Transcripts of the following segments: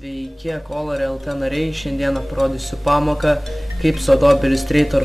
Sveiki, Color LT nariai, šiandieną parodysiu pamoką, kaip su Adobe Illustrator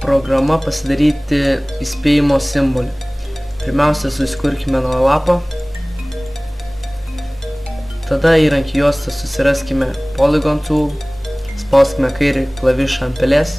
programa pasidaryti įspėjimo simbolį. Pirmiausia, susikurkime naują lapą. Tada įrankį juostą susiraskime Polygon Tool, spauskime kairį klavišą ant pelės,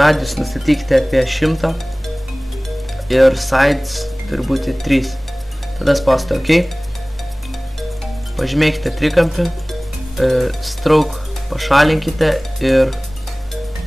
radius nustatykite apie 100 ir sides turi būti 3. Tada spausite OK pažymėkite trikampį, e, strauk pašalinkite ir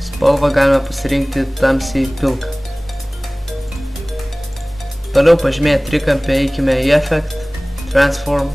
spalvą galime pasirinkti tamsiai pilką. Toliau pažymėję trikampį eikime į Effect, Transform,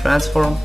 Transform.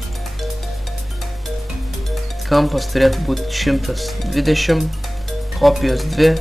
Kampas turėtų būti 120, kopijos 2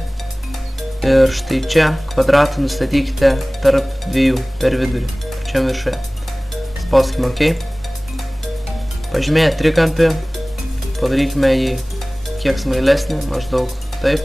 ir štai čia kvadratą nustatykite tarp dviejų per vidurį, pačiam viršuje. Spauskime OK. Pažymėję trikampį, padarykime jį kiek smailesnį, maždaug taip.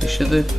Tai šitaip.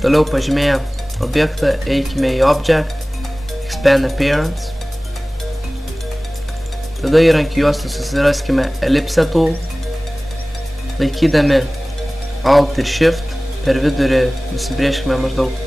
Toliau pažymėję objektą, eikime į Object, Expand Appearance. Tada įrankį juostą susiraskime Ellipse Tool. Laikydami Alt ir Shift per vidurį nusibrėžkime maždaug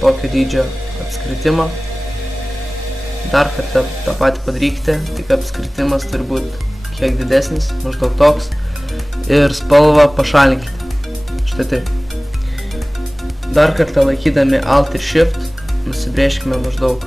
tokio dydžio apskritimą dar kartą tą patį padarykite, tik apskritimas turi būti kiek didesnis, maždaug toks. Ir spalvą pašalinkite. Štai taip. Dar kartą laikydami Alt ir Shift nusibrėžkime maždaug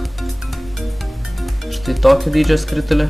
štai tokio dydžio skritulį.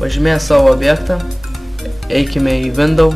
Pažymėję savo objektą, eikime į Window,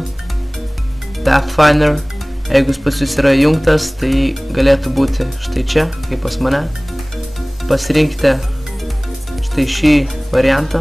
Pathfinder Jeigu jis pas jūs yra jungtas, tai galėtų būti štai čia, kaip pas mane. Pasirinkite štai šį variantą.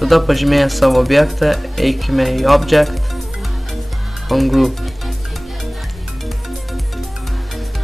Tada pažymėję savo objektą, eikime į Object, On Group.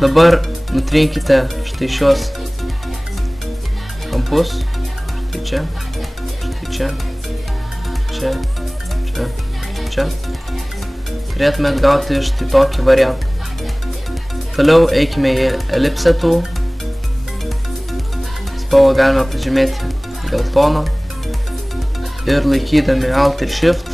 Dabar nutrinkite štai šios kampus, štai čia, štai čia, čia, čia, čia turėtumėt gauti štai tokį variantą. Toliau eikime į Ellipse Tool. Spalvą galime pažymėti geltoną. Ir laikydami Alt ir Shift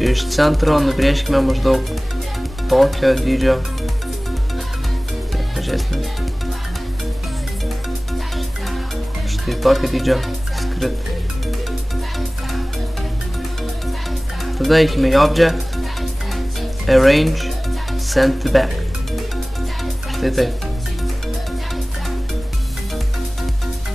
iš centro nubrėžkime maždaug tokio dydžio. Taip, mažesnį. Štai tokio dydžio skrit. Tada eikime į Object arrange, send to back. Štai taip.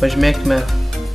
Pažymėkime,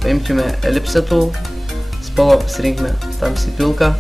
paimkime elipsę tool, spalvą pasirinkime tamsiai pilką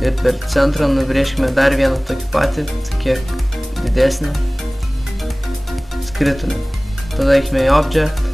ir per centrą nubrėžkime dar vieną tokį patį, kiek didesnį skritulį. Tada eikime į Object,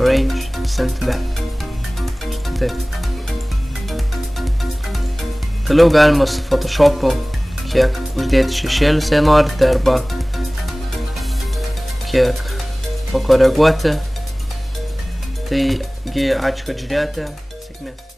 Arrange, Send Back. Taip. Toliau galima su Photoshopu kiek uždėti šešėlius, jei norite, arba kiek pakoreguoti. Taigi, ačiū, kad žiūrėjote. Sėkmės.